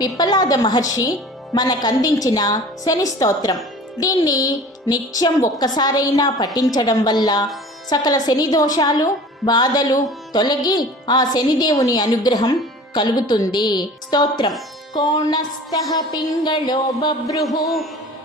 పిప్పలాద మహర్షి మనకందించిన శని స్తోత్రం దీన్ని నిత్యం ఒక్కసారైనా పఠించడం వల్ల సకల శని దోషాలు బాధలు తొలగి ఆ శనిదేవుని అనుగ్రహం కలుగుతుంది. స్తోత్రం. కోణస్థ పింగళో బభ్రుహు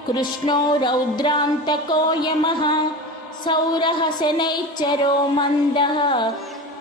కృష్ణో రౌద్రాంతకో యమ సౌర శనైశ్చరో మంద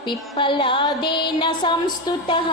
पिप्पलादेन संस्तुतः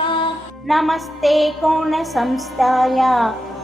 नमस्ते कोणसंस्थाय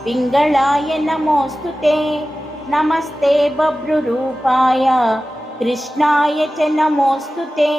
पिङ्गलाय नमोऽस्तु ते नमस्ते बभ्रुरूपाय कृष्णाय च नमोऽस्तु ते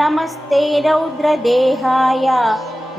नमस्ते रौद्रदेहाय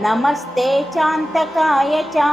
नमस्ते चान्तकाय च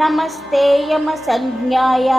नमस्ते यमसंज्ञाय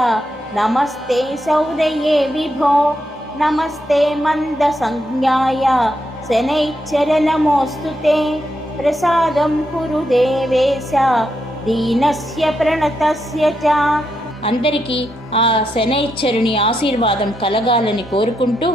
नमस्ते सौरये विभो नमस्ते मन्दसंज्ञाय शनैश्चरणमोऽस्तु ప్రసాదం కురు దేవేశ దీనస్య ప్రణతస్య అందరికీ ఆ శనైశ్వరుని ఆశీర్వాదం కలగాలని కోరుకుంటూ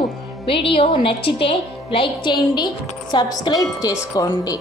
వీడియో నచ్చితే లైక్ చేయండి సబ్స్క్రైబ్ చేసుకోండి.